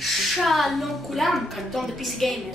שלום כולם, כאן תום the PC gamer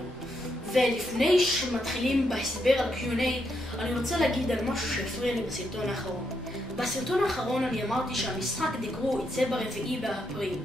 ולפני שמתחילים בהסבר על Q&A אני רוצה להגיד על משהו שהפריע לי בסרטון האחרון. בסרטון האחרון אני אמרתי שהמשחק דקרו יצא ברביעי באפריל.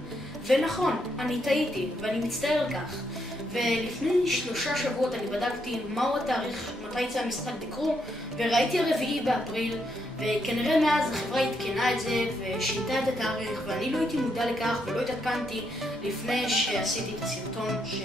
ונכון, אני טעיתי ואני מצטער על כך. ולפני שלושה שבועות אני בדקתי מהו התאריך, מתי יצא המשחק דקרו וראיתי הרביעי באפריל וכנראה מאז החברה עדכנה את זה ושינתה את התאריך ואני לא הייתי מודע לכך ולא התעדכנתי לפני שעשיתי את הסרטון, ש...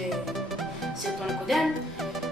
הסרטון הקודם.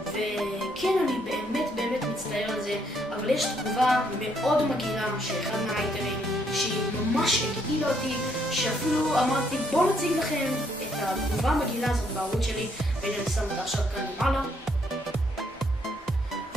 וכן, אני באמת באמת מצטער על זה אבל יש תגובה מאוד מגעילה שאחד מהאייטרים שהיא ממש הגעילה אותי שאפילו אמרתי בואו נציג לכם את התגובה המגעילה הזאת בערוץ שלי. והנה אני שם אותה עכשיו כאן למעלה.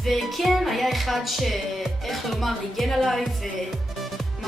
וכן, היה אחד שאיך לומר הגן עליי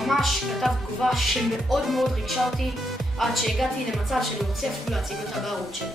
וממש כתב תגובה שמאוד מאוד ריגשה אותי עד שהגעתי למצב שאני רוצה אפילו להציג אותה בערוץ שלי.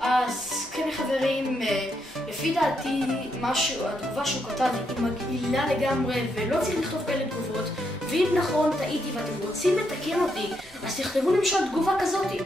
אז כן חברים, אה, לפי דעתי משהו, התגובה שהוא כתב היא מגעילה לגמרי ולא צריך לכתוב כאלה תגובות. ואם נכון טעיתי ואתם רוצים לתקן אותי אז תכתבו למשל תגובה כזאתי.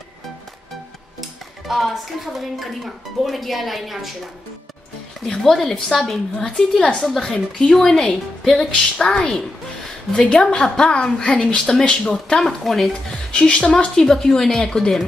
אז כן חברים, קדימה, בואו נגיע לעניין שלנו לכבוד אלף סאבים רציתי לעשות לכם Q&A, פרק 2 וגם הפעם אני משתמש באותה מתכונת שהשתמשתי ב-Q&A הקודם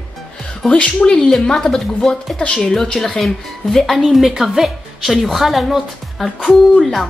רשמו לי למטה בתגובות את השאלות שלכם, ואני מקווה שאני אוכל לענות על כולם.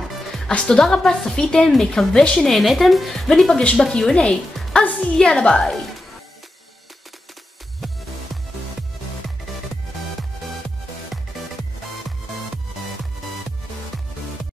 אז תודה רבה צפיתם, מקווה שנהנתם, וניפגש ב-Q&A. אז יאללה ביי!